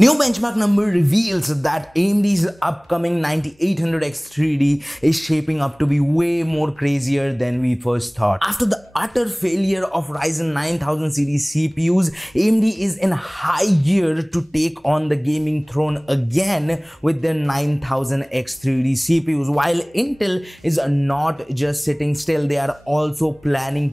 New benchmark number reveals that AMD's upcoming 9800X 3D is shaping up to be way more crazier than we first thought. After the utter failure of Ryzen 9000 series CPUs, AMD is in high gear to take on the gaming throne again with their 9000X 3D CPUs. While Intel is not just sitting still, they are also planning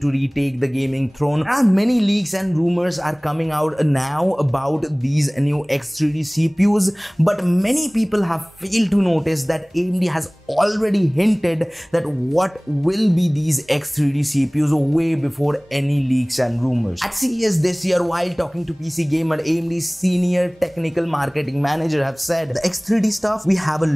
to retake the gaming throne. And many leaks and rumors are coming out now about these new X 3D CPUs, but many people have failed to notice that AMD has already hinted that what will be these X3D CPUs way before any leaks and rumors. At CES this year, while talking to PC Gamer, AMD's senior technical marketing manager have said the X3D stuff, we have a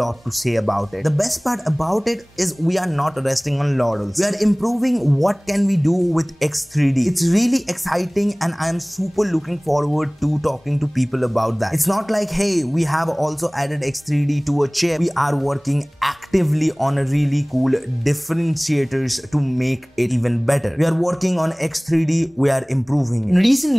lot to say about it. The best part about it is we are not resting on laurels. We are improving what can we do with X3D. It's really exciting and I am super looking forward to talking to people about that. It's not like, hey, we have also added X3D to a chip. We are working actively on a really cool differentiators to make it even better. We are working on X3D, we are improving. Recent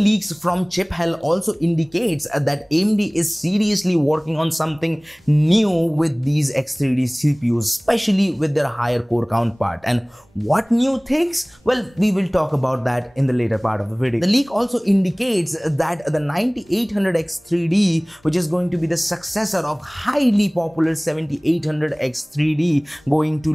leaks from Chip Hell also indicates uh, that AMD is seriously working on something new with these X3D CPUs, especially with their higher core count part. And what new things? Well, we will talk about that in the later part of the video. The leak also indicates that the 9800X3D, which is going to be the successor of highly popular 7800X3D, going to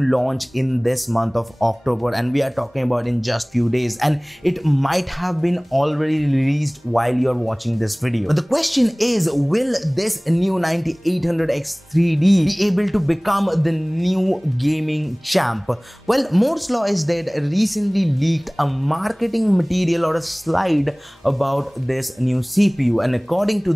launch in this month of October. And we are talking about in just few days. And it might have been already released while you're watching this video. But the question is, will this new 9800X3D be able to become the new gaming champ? Well, Moore's Law is dead recently leaked a marketing material or a slide about this new CPU. And according to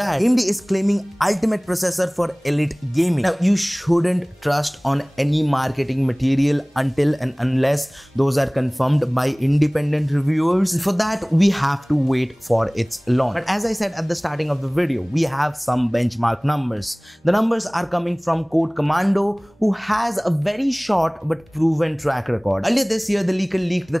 that, AMD is claiming ultimate processor for elite gaming. Now, you shouldn't trust on any marketing material until and unless those are confirmed by independent reviewers. For that, we have to wait for its launch. But as I said at the starting of the video, we have some benchmark numbers. The numbers are coming from Code Commando, who has a very short but proven track record. Earlier this year, the leaker leaked the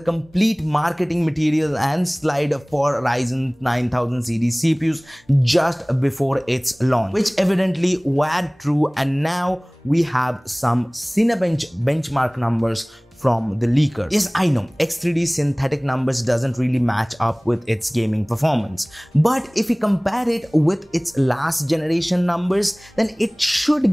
complete marketing material and slide for Ryzen 9000 series CPUs just before its launch, which evidently were true and now we have some Cinebench benchmark numbers from the leaker. Yes, I know, X3D synthetic numbers doesn't really match up with its gaming performance. But if we compare it with its last generation numbers, then it should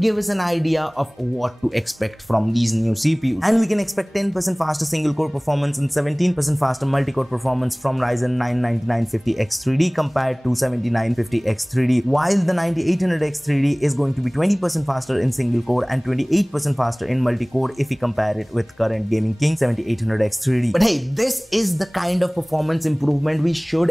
give us an idea of what to expect from these new CPUs. And we can expect 10% faster single core performance and 17% faster multi-core performance from Ryzen 9 9950X3D compared to 7950X3D, while the 9800X3D is going to be 20% faster in single core and 28% faster in multi-core if we compare it with current Gaming King 7800X 3D. But hey, this is the kind of performance improvement we should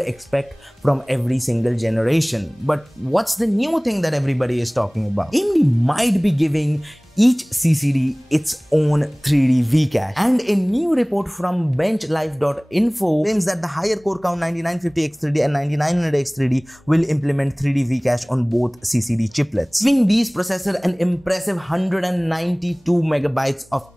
expect from every single generation. But what's the new thing that everybody is talking about? AMD might be giving each CCD its own 3D Vcache. And a new report from benchlife.info claims that the higher core count 9950X3D and 9900X3D will implement 3D Vcache on both CCD chiplets, giving these processors an impressive 192 megabytes of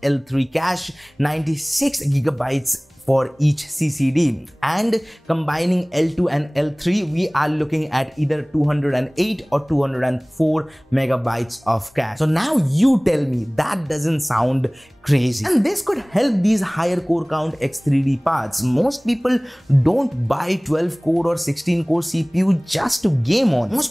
L3 cache, 96 gigabytes for each CCD and combining L2 and L3 we are looking at either 208 or 204 megabytes of cache. So now you tell me that doesn't sound crazy and this could help these higher core count X3D parts. Most people don't buy 12 core or 16 core CPU just to game on. Most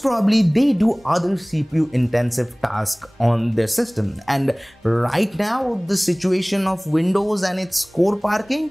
probably they do other CPU intensive tasks on their system and right now the situation of Windows and its core parking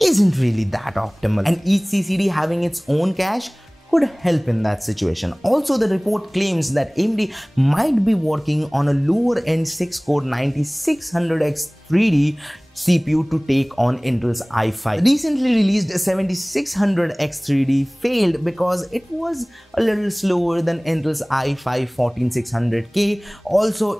isn't really that optimal and each CCD having its own cache could help in that situation. Also, the report claims that AMD might be working on a lower end 6 core 9600X 3D CPU to take on Intel's i5. Recently released 7600X3D failed because it was a little slower than Intel's i5 14600K. Also,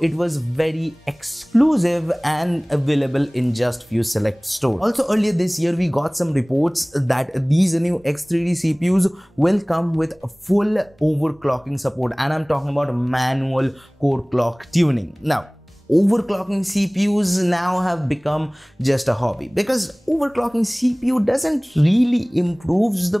it was very exclusive and available in just few select stores. Also, earlier this year, we got some reports that these new X3D CPUs will come with full overclocking support and I'm talking about manual core clock tuning. Now, overclocking CPUs now have become just a hobby. Because overclocking CPU doesn't really improves the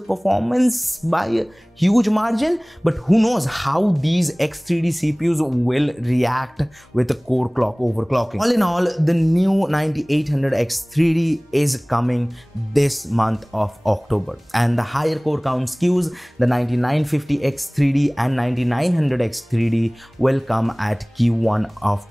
performance by a huge margin but who knows how these x3d cpus will react with the core clock overclocking. All in all the new 9800 x3d is coming this month of october. And the higher core count skus the 9950 x3d and 9900 x3d will come at q1 of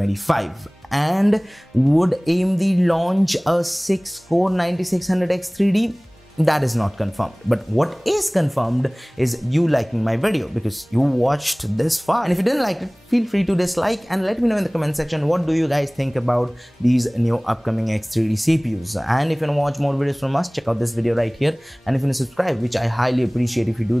2025 and would AMD launch a 6 core 9600X 3D? That is not confirmed. But what is confirmed is you liking my video because you watched this far. And if you didn't like it, feel free to dislike and let me know in the comment section what do you guys think about these new upcoming X3D CPUs. And if you want to watch more videos from us, check out this video right here. And if you want to subscribe, which I highly appreciate if you do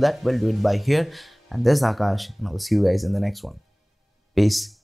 that, well do it by here. And this is Akash and I will see you guys in the next one. Peace.